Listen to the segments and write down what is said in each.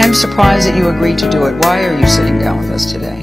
am surprised that you agreed to do it. Why are you sitting down with us today?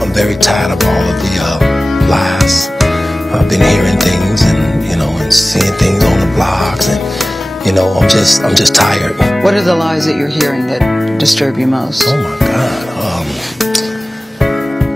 I'm very tired of all of the uh, lies. I've been hearing things and you know and seeing things on the blogs and you know I'm just I'm just tired. What are the lies that you're hearing that disturb you most? Oh my God,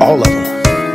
um, all of them.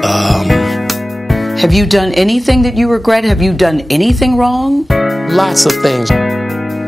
Um, Have you done anything that you regret? Have you done anything wrong? lots of things,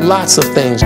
lots of things,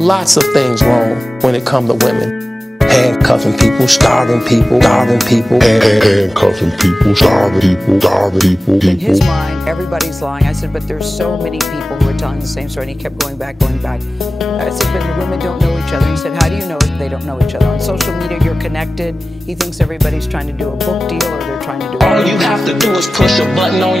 lots of things wrong when it comes to women. Handcuffing people, starving people, starving people. handcuffing people, starving people, starving people, In his mind, everybody's lying. I said, but there's so many people who are telling the same story. And he kept going back, going back. I said, but the women don't know each other. He said, how do you know they don't know each other? On social media, you're connected. He thinks everybody's trying to do a book deal or they're trying to do. All you have to do is push a button on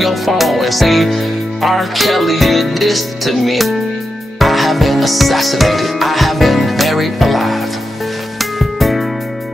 your phone and say, R. Kelly did this to me. Assassinated. I have been buried alive.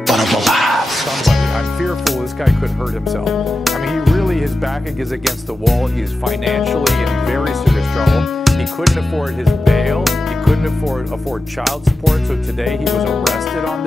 But I'm alive. somebody. I'm fearful this guy could hurt himself. I mean, he really, his back is against the wall. He's financially in very serious trouble. He couldn't afford his bail. He couldn't afford afford child support. So today he was arrested on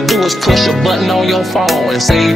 to do is push a button on your phone and say,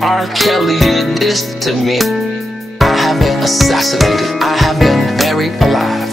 R. Kelly did this to me. I have been assassinated. I have been buried alive.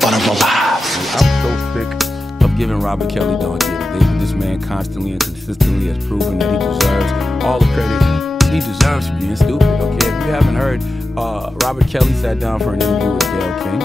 But I'm alive. I'm so sick of giving Robert Kelly dog get This man constantly and consistently has proven that he deserves all the credit he deserves for being stupid. Okay, if you haven't heard, uh, Robert Kelly sat down for an interview with Gayle King.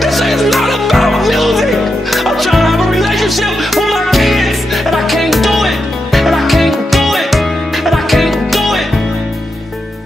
This is not about music.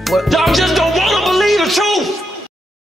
What- Y'all just